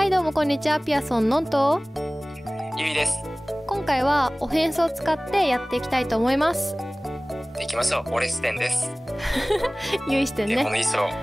はいどうもこんにちは。ピアソンのんと。ゆいです。今回はオフェンスを使ってやっていきたいと思います。行きましょう。俺視点です。ゆい視点でこのね衣装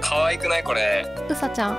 可愛くないこれ。うさちゃん。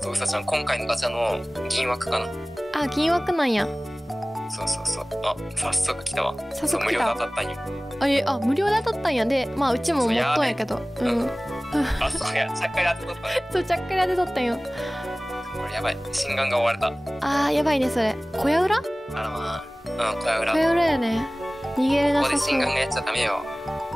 そううさちゃん今回のガチャの銀枠かな。あ銀枠なんや。そうそうそう。あ早速来たわ。早速無料で当たたったんよ。あえあ無料で当たったんや。でまあうちも持っとんやけど。うんあそうやちゃっかり当てとったねそうちゃっかり当てとったんよ。これやばい。心眼が追われた。あーやばいねそれ。小屋裏？あらまあ。うん小屋裏。小屋裏やね。逃げれなここでさそう心眼がやっちゃダメよ。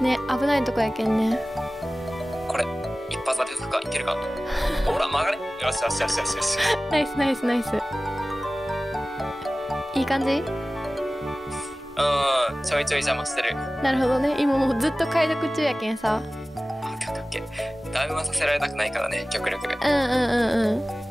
ね危ないとこやけんね。これ一発当てとくかいけるか。ほら曲がれ。よしよしよしよしよし。ナイスナイスナイス。いい感じ？うんちょいちょい邪魔してる。なるほどね。今もうずっと解読中やけんさダウンはさせられたくないからね極力。うんうんうん。うん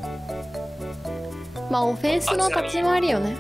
まあオフェンスの立ち回りよね。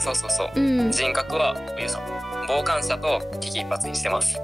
そうそうそう。うん。人格はよいしょ傍観者と危機一髪にしてます。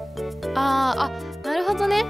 あーあなるほどね。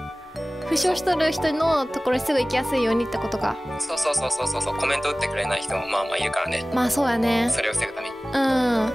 負傷しとる人のところにすぐ行きやすいようにってことか。そうそうそうそうそう。そうコメント打ってくれない人もまあまあいるからね。まあそうやね。それを防ぐために。うん。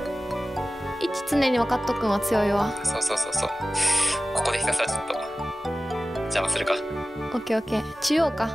位置常に分かっとくんは強いわ。そうそうそうそう。ここでひたすらちょっと邪魔するか。オッケーオッケー。中央か。オッ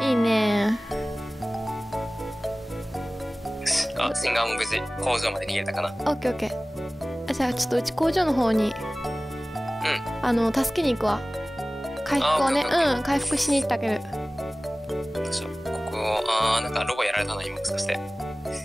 ケいいね。ーよしあシンガーも無事工場まで逃げれたかな。オッケーオッケー。あじゃあちょっとうち工場の方にあの助けに行くわ。回復をね。うん回復しに行ったけど。あーなんかロボやられたな今もしかして。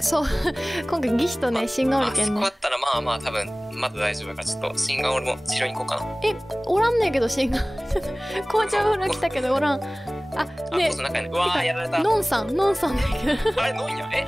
そう。今回義士とね芯がおあるけんね。そこだったらまあまあ多分まだ大丈夫だからちょっと。シンガー俺も治療に行こうかな。えおらんねんけど芯が 紅茶風呂来たけどおらん。ああね工場の中にうわーやられた。のんさんのんさんだけど。あれノンや？え？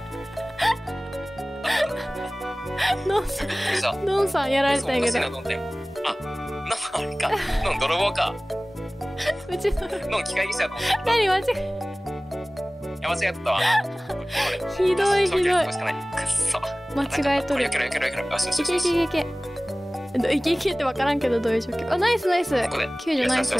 のんさんのんさんやられたんやけど。あノンあれか。ノン泥棒か。うちの。ノン機械技師だと思って何間違えいや間違えたわ。ひどいひどい。間違えとる。いけいけいけいけ。どいけいけって分からんけどどういう状況？あナイスナイス。救助ナイス。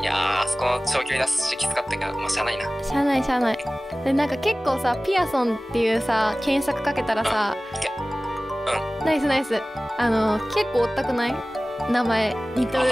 いやーあそこの長距離出すしきつかったけどもうしゃあないな。しゃあないしゃあない。でなんか結構さピアソンっていうさ検索かけたらさいけ。ナイスナイス。あの結構おったくない？名前。似とる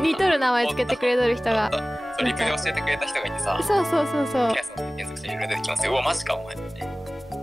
似とる名前つけてくれとる人が。そうリプで教えてくれた人がいてさ。そうそうそうそう。ピアソンで検索していろいろ出てきますようわマジかお前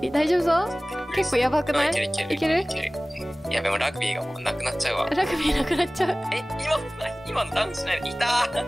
え大丈夫そう結構やばくない？いけるいける？いけるやべもうラグビーがもうなくなっちゃうわ。ラグビーなくなっちゃう。え今今のダウンしないの？いたー。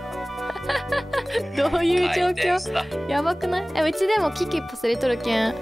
どういう状況？やばくない？えうちでもキキップスれとるけん。うん。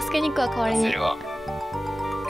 助けに行くわ代わりに。するわ。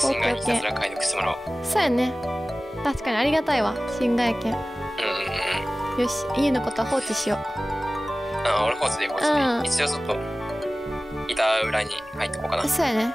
心外にひたすら解読してもらおうそうやね。確かにありがたいわ新外見。うんうんうん。よし家のことは放置しよあ俺放置で放置で、うん。一応ちょっと板裏に入ってこうかな。ようそうやね。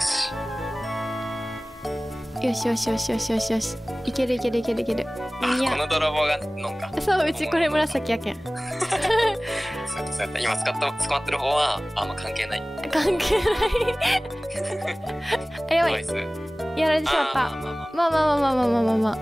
しよしよしよしよしよしよし。いけるいけるいけるいける。いや。この泥棒がのんか。そううちこれ紫やけん。今使った使ってる方はあんま関係ない。関係ない。やばい。やられてしまった。まあまあまあまあまあまあまあ、まあ、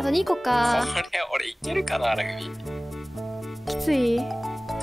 あと2個か。それ俺いけるかなラグビーきつい？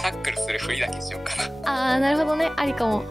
タックルするふりだけしようかな。ああなるほどね。ありかも。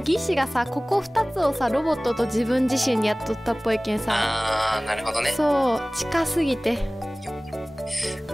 で義士がさここ2つをさロボットと自分自身でやっとったっぽいけんさ。あーなるほどね。そう近すぎて。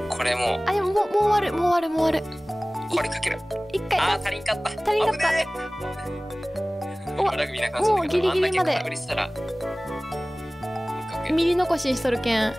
これも。あでももうもう終わるもう終わるもう終わる。うこれかける。一回あー足りんかった。足りんかった。おラグビーな感じだけどもうギリギリまで。ミリ残しにしとるけん。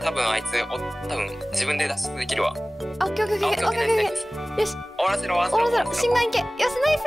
多分あいつお多分自分で脱出できるわ。オッケーオッケーオッケーオッケーオッケー。よし終わらせろ終わらせろ。ろ心眼いけよしナイス。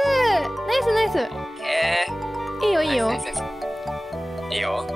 ナイスナイス。えいいよいいよ。いいよ。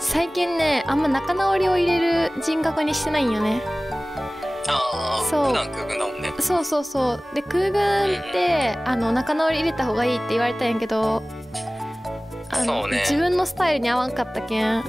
最近ねあんま仲直りを入れる人格にしてないんよね。ああそう。普段空軍だもんね。そうそうそう。で空軍ってあの仲直り入れた方がいいって言われたんやけどあのそうね。自分のスタイルに合わんかったけん。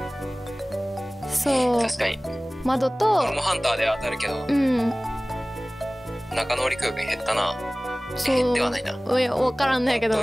そう。確かに。窓と俺もハンターで当たるけど。うん中乗り空軍減ったな。そう。減ってはないな。いや分からんないけど。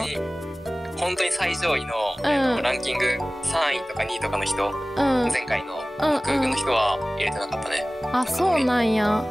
本当に最上位の、ん。あのランキング3位とか2位とかの人、うん。前回のうん空軍の人は入れてなかったね。あそうなんや。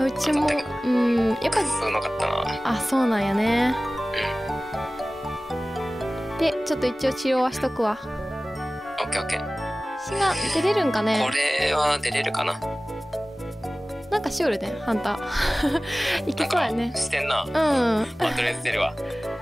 うん。うちもうんやっぱそうかったな。あそうなんやね。でちょっと一応治療はしとくわ。オッケーオッケー。死が出れるんかこねれは出れるかななんかしおるねハンター。いけそうやね。してんな。うん。まあとりあえず出るわ。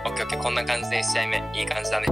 オッケーオッケーこんな感じで1試合目。いい感じだね。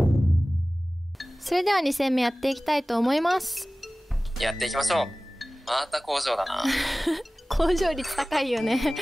それでは2戦目やっていきたいと思います。やっていきましょう。また工場だな。向上率高いよね。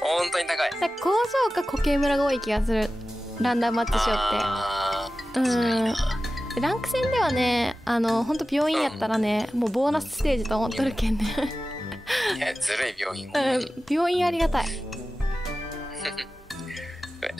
本当に高い。工場か固形村が多い気がする。ランダムマッチしようって。ランク戦ではねあのほんと病院やったらね、もうボーナスステージと思っとるけんねいやずるい病院。うん病院ありがたい。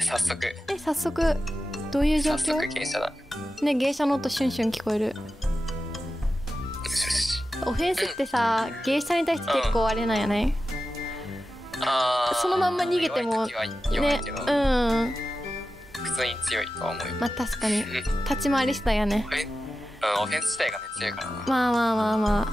早速。え早速どういう状早速況傾斜だ。ね芸者の音シュンシュン聞こえる？オフェンスってさ芸者に対して結構あれなんやない、あーそのまんま逃げてもねうん。普通に強いとは思うよ。まあ確かに。う ん立ち回りしたやね。うんオフェンス自体がね強いからな。まあまあまあま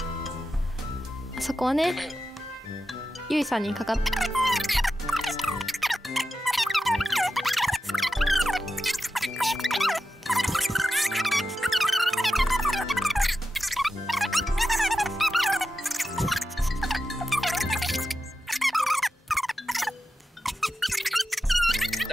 あ。そこはねゆいさんにかかっ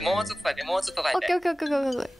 もうちょっと耐えてもうちょっと耐オッケーえオッケーオッケーオッケーオッケ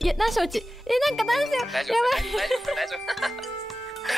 ー。いや何し落ち。えなんか何しよ。て大丈夫大丈夫大丈夫。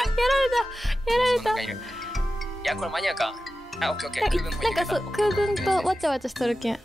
やられた。やられた。いやこれ間に合うかあオッケーオッケー。空軍の方な。んかそう空軍とわちゃわちゃしとるけん。こ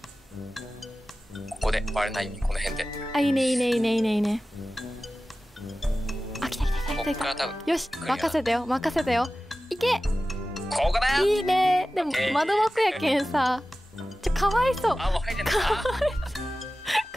こでバレないようにこの辺で。あいいねいいねいいねいいねいいね。あ来た来た来た来た来た。よし任せてよ任せてよ。いけ。ここだよ。いいね。でも窓枠やけんさ。ちょかわいそう。あもう入れないあ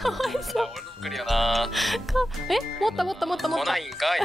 かわいそう。俺の来るよな。かえもったもったもったもった来ないんかい。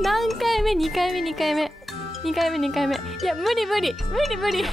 何回目？2回目？2回目2回目2回目。いや無理無理。無理無理。無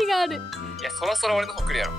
理がある。いやそろそろ俺の方来るやろ。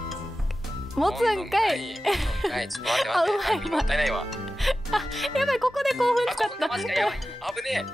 持つんかい。持つんかい。ちょっと待って待って。あうまい。もったいないわ。やばいここで興奮あ使った。こんなマジかやばい危ね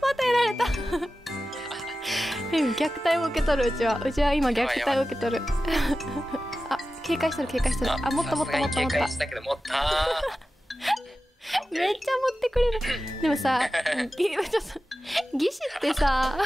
またやられた。うん虐待を受け取るうちは。うちは今虐待を受け取る。あ警戒してる警戒してえる。あもっともっともっともっと めっちゃ持ってくれる。でもさぎちょっと義士ってさ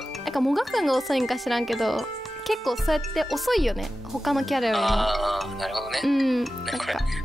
うん。なんかもがくんが遅いんか知らんけど結構そうやって遅いよね。他のキャラよりも。ああなるほどね。うん。なんか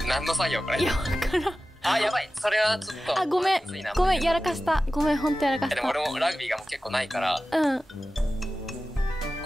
何の作業これ？いやわからん。あやばい。それはちょっとあごめん。ごめんやらかした。ごめんほんとやらかしでもた俺もラグビーがもう結構ないから。うん。こ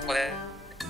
こで。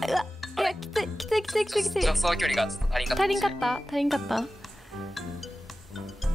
うわいやきついきついきついきつい。きつい助走距離がちょっと足りんかった足りんかった？足りんかった？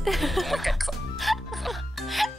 もう一回クソクソ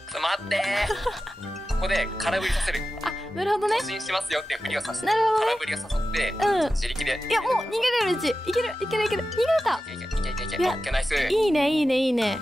クソ待ってー。ここで空振りさせる。あなるほどね。突進しますよっていう振りをさせてなるほどね。空振りを誘ってうん。自力で。いやもう逃げれるうちいけるいけるいける。逃げれた。いけいけいけいけいけナイス。いいねいいねいいね。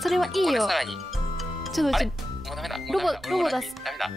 それはいいよ。さらに。ちょっとちょもうダメだもうロボダメだ。俺もロボ出す。ダメだ。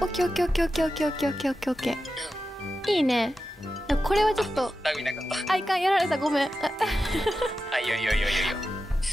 オッケーオッケーオッケーオッケーオッケーオッケーオッケーオッケー。オッケーいいね。これはちょっとあいかんやられた。ごめんいいよいいよいいよいいよ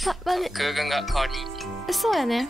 あマジ空軍が代わりに。そうやね。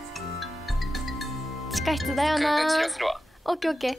地下室だよ空軍治な療するわ。オッケーオッケー。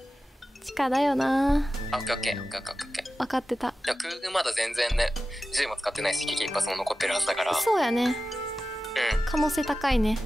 地下だよな。あオッケーオッケーオッケーオッケーオッケー。分かってた。いや空軍まだ全然ね銃も使ってないし危機一発も残ってるはずだから。うんそうやね。可能性高いね。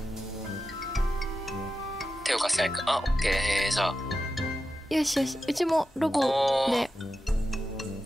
手を貸してあオッケーじゃあ。よしよし。うちもロボで。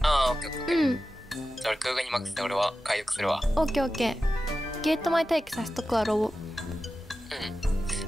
あー。オッケーオッケーオッケー。うんじゃあ俺空軍に任せて俺は回復するわ。オッケーオッケー。ゲート前待機させとくわロボ。うん。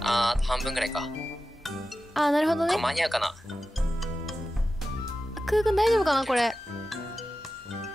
あーあと半分ぐらいか。あーなるほどね。あ間に合うかな？空軍大丈夫かなこれ？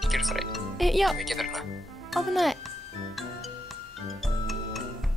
いけるそれ。えいや。いけてるな。危ない。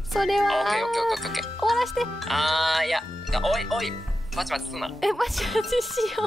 それあはオッケーオッケーオッケーオッケー。終わらして。あーいや。おいおい。バチバチすんな。えマジマジしよ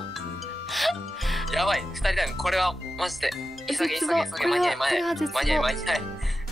う。やばい。二人だよ。これはマジで急げ急げ急げ間に合いこれは前絶望。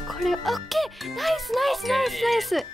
これオッケー。ナイスナイスナイスナイス。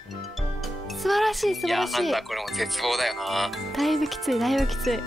素晴らしい素晴らしい。ハンターこれも絶望だよな。だいぶきついだいぶきつい。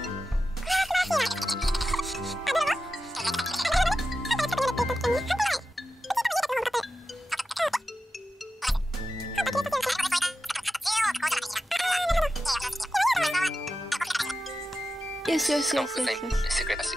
よしよししかもよしよし風よししてくれたし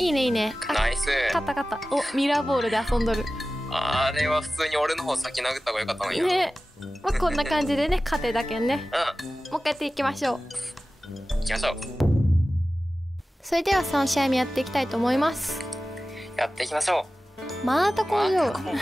いいねいいね。あナイス。勝った勝った。おミラーボールで遊んどる。あれは普通に俺の方先殴った方がよかったのにな。ね。まあこんな感じでね 勝てだけんね。うもう一回やっていきましょう。行きましょう。それでは3試合目やっていきたいと思います。やっていきましょまたう工場工場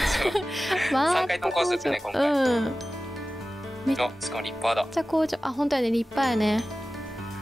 ま三回とも工場ですね今回。うん。めっちのしかもリッパーだゃ工場あ本当やね立派やね。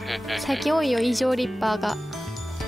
うんうんうん。最近多いよ異常リッパーが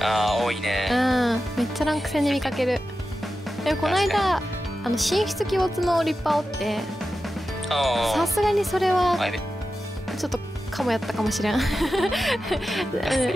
あー多いうねんめっちゃランク戦で見かける。でもこの間あの神出鬼没のリッパーおってあさすがにそれはちょっとかもやったかもしれん。うん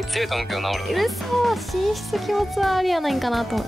強いと思うけどな俺も嘘神出鬼没はありやないんかなと思う。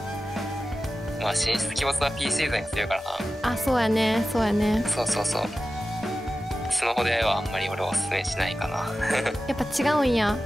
まあ進出鬼没は P シーズンに強いからな。あそうやねそうやね。そうそうそう。スマホではあんまり俺はおすすめしないかな。やっぱ違うんや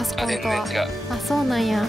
パソコあンとは全然違う。あそうなんや。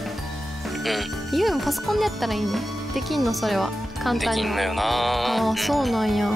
うユウもパソコンでやったらいいねできんの？それは。簡んで単に。きんのよな。ああそうなんや。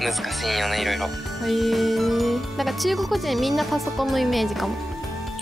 難しいんよねいろいろ。へえ。なんか中国人みんなパソコンのイメージかも。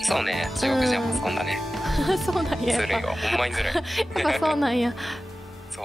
そうね。中国人はパソコンだね。そうなんや。ずるいやっわ。ほんまにずるい。ぱ やっぱそうなんや。そう。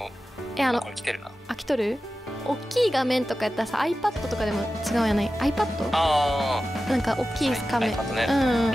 えあのあこれ来てるな。飽きとる？大きい画面とかやったらさ iPad とかでも違うんやない？iPad? あなんか大きい画面。はい iPad ね。うん。あうんうん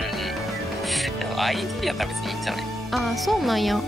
でも ID やったら別にいいんじゃない？ああそうなんや。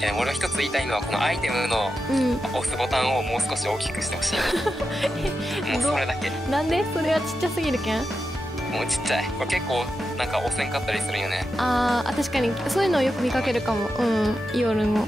えでも俺が一つ言いたいのはこのアイテムのうん。押すボタンをもう少し大きくしてほしい。もうそれだけ。なんで？それはちっちゃすぎるけん。もうちっちゃい。これ結構なんか押せんかったりするんよね。あーあ確かにそういうのをよく見かけるかも。うんイオルも。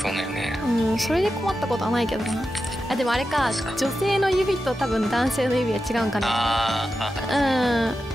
そうだよね。うんそれで困ったことはないけどな。あでもあれか女性の指と多分男性の指は違うんかな。あーあうん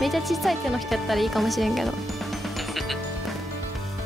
めっちゃ小さい手の人やったらいいかもしれんけど。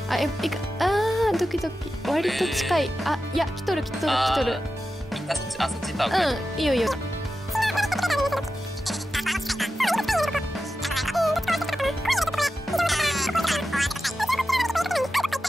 あえいかあードキドキ。割と近い。あいや来とる来とる来とる。あそっちあそっち行ったうんいいよいいよ。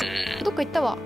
うん。どっか行ったわ。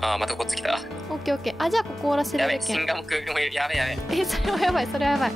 あーまたこっち来た。オッケーオッケー。あじゃあここ終わらせるけん。べシンガム空軍もいる。やべやべえそれはやばいそれはやばい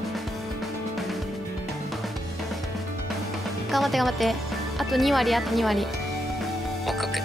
頑張って頑張って。あと2割あと2割。オッケーオッケ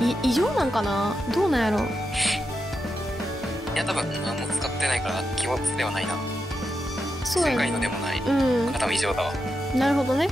ーい異常なんかな？どうなんやろ？いや多分何も使ってないから気持ちではないな。そうや正解のでねもない。うん。多分異常だわ。なるほどね。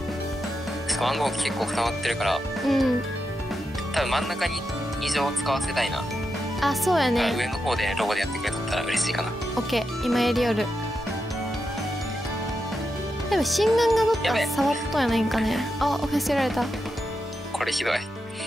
しかも暗号機結構固まってるから。うん。多分真ん中に異常を使わせたいな、あそうやね。上の方でロゴでやってくれたら嬉しいかな。オッケー。今やりよるでも心眼がどっか触っとんやないんかね。あオフェスやられた。これひどい。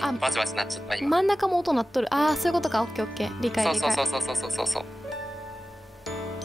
あバチバチなっちゃった今、真ん中も音鳴っとる。ああそういうことか。オッケーオッケー。理解そう理解。そうそうそうそうそうそう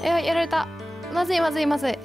えやられた。まずいまずいまずい。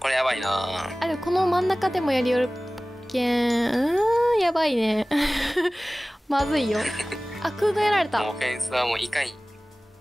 これやばいな。あでもこの真ん中でもやりよるけん。うーんやばいね。まずいよ。あ空軍やられた。もうフェンスはもういかに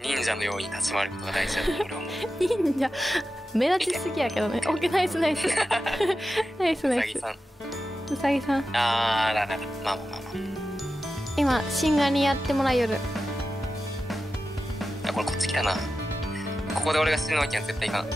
忍者のように立ち回ることが大事だと思う俺はもう。忍者目立ちすぎやけどね。オッケーナイスナイス。ナイスうナイス。さぎさん。うさぎさん。あーらららまあまあまあま今シンガにやってもらいよるあこれこっち来たな。ここで俺が死ぬわけには絶対いかん。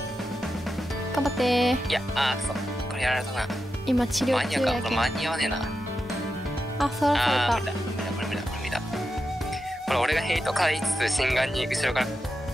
頑張って。いやあーくそこれやられたな。今治療間に合うか中やけ間に合わねえな。あそらあーされ無これ俺がヘイト買いつつ心眼に後ろから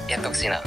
やってほしいな。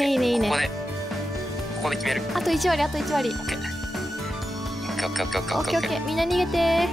いいねいいね。ここでここで決める。あと1割あと1割。オッケー。オッケーオッケーオッケーみんな逃げて。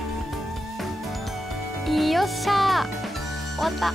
よっしゃー。終わっ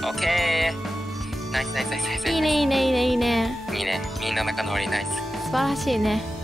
オッケー。ナイスナイスナイスナイス。たいいねいいねいいね。いいね。いいねみんな仲直りナイス。素晴らしいね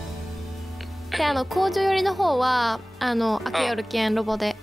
であの工場寄りの方はあの開けよるけんロボで。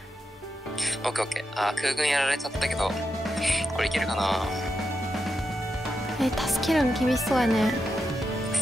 オッケーオッケー。あー空軍やられちゃったけどこれいけるかな。え助けるん厳しそうやね。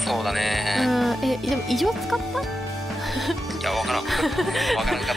そうだうねん。えでも異常使った？いやわからん。わからんかっ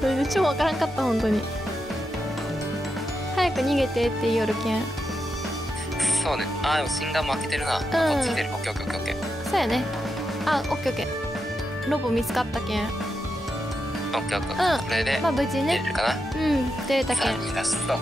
た。うん超わからんかった本当に。早く逃げてって言いよるけんそうね。あーでも心眼も開けてるな、こっち来てる。オッケーオッケーオッケーオッケー。そうやね。あオッケーオッケーロボ見つかったけん。オッケーオッケうー、ん。これでまあ無事ね。るかな、うん出れたけん。3人出すと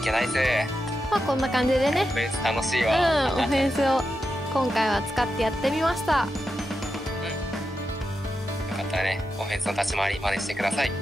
いけないぜ。まあこんな感じでね。オフェンス楽しいうんわ、オフェンスを今回は使ってやってみました。よかったらね。オフェンスの立ち回り真似してください。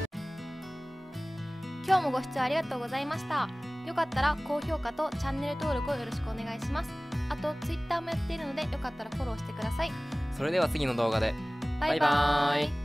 今日もご視聴ありがとうございました。よかったら高評価とチャンネル登録をよろしくお願いします。あと Twitter もやっているのでよかったらフォローしてください。それでは次の動画でバイバーイ。